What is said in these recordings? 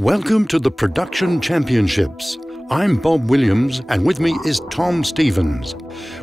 Welcome to the Production Championships. I'm Bob Williams, and with me is Tom Stevens.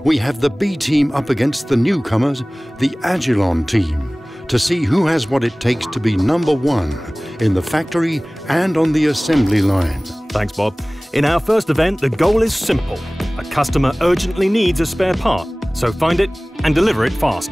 We have the B team up against the newcomers, the Agilon team, to see who has what it takes to be number one in the factory and on the assembly line. Thanks, Bob. In our first event, the goal is simple. A customer urgently needs a spare part, so find it and deliver it fast.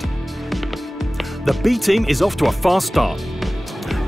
The B team is off to a fast start.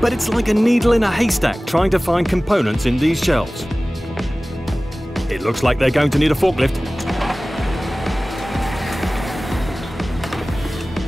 But it's like a needle in a haystack trying to find components in these shelves. It looks like they're going to need a forklift.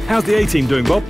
How's the A-team doing, Bob?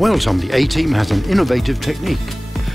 Well, Tom, the A-team has an innovative technique.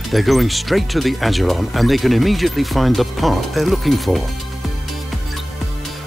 They're going straight to the Agilon and they can immediately find the part they're looking for.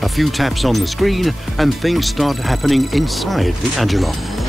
A few taps on the screen and things start happening inside the Agilon.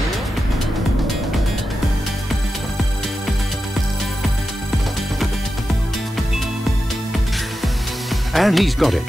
And he's got it.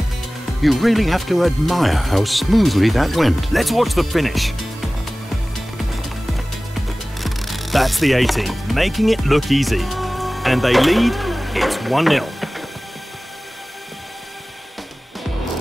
You really have to admire how smoothly that went. Let's watch the finish. That's the A-team, making it look easy. And they lead, it's 1-0.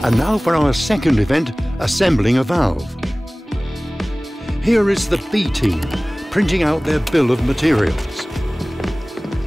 And now for our second event, assembling a valve. Here is the B team, printing out their bill of materials.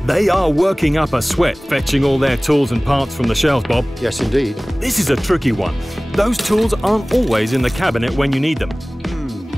They are working up a sweat fetching all their tools and parts from the shelves, Bob. Yes, indeed. This is a tricky one. Those tools aren't always in the cabinet when you need them. Hmm.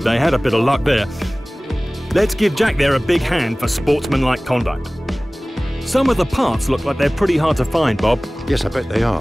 They had a bit of luck there. Let's give Jack there a big hand for sportsmanlike conduct. Some of the parts look like they're pretty hard to find, Bob. Yes, I bet they are.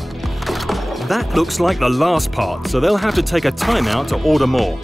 That looks like the last part, so they'll have to take a timeout to order more.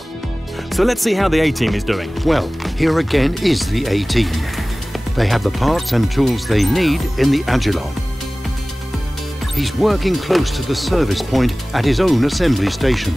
So let's see how the A-team is doing. Well, here again is the A-team. They have the parts and tools they need in the Agilon. He's working close to the service point at his own assembly station.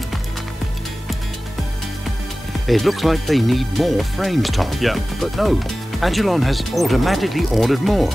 It looks like they need more frames, Tom. Yeah. But no, Agilon has automatically ordered more.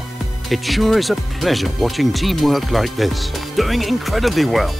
It sure is a pleasure watching teamwork like this. Doing incredibly well.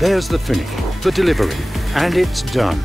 There's the finish, the delivery, and it's done.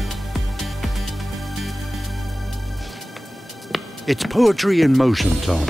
It's poetry in motion, Tom,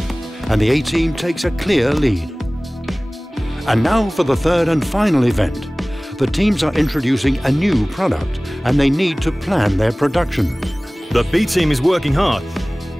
and the A-team takes a clear lead. And now for the third and final event. The teams are introducing a new product, and they need to plan their production. The B team is working hard.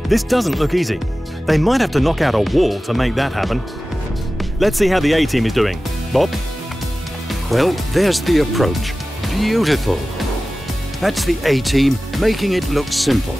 This doesn't look easy. They might have to knock out a wall to make that happen. Let's see how the A team is doing. Bob? Well, there's the approach. Beautiful. That's the A-team making it look simple.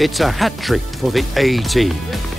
It's a hat trick for the A-team.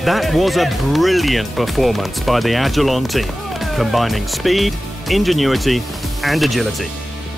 That was a brilliant performance by the Agilon team, combining speed, ingenuity, and agility.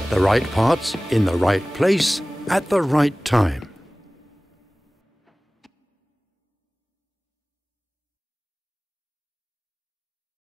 The right parts in the right place at the right time.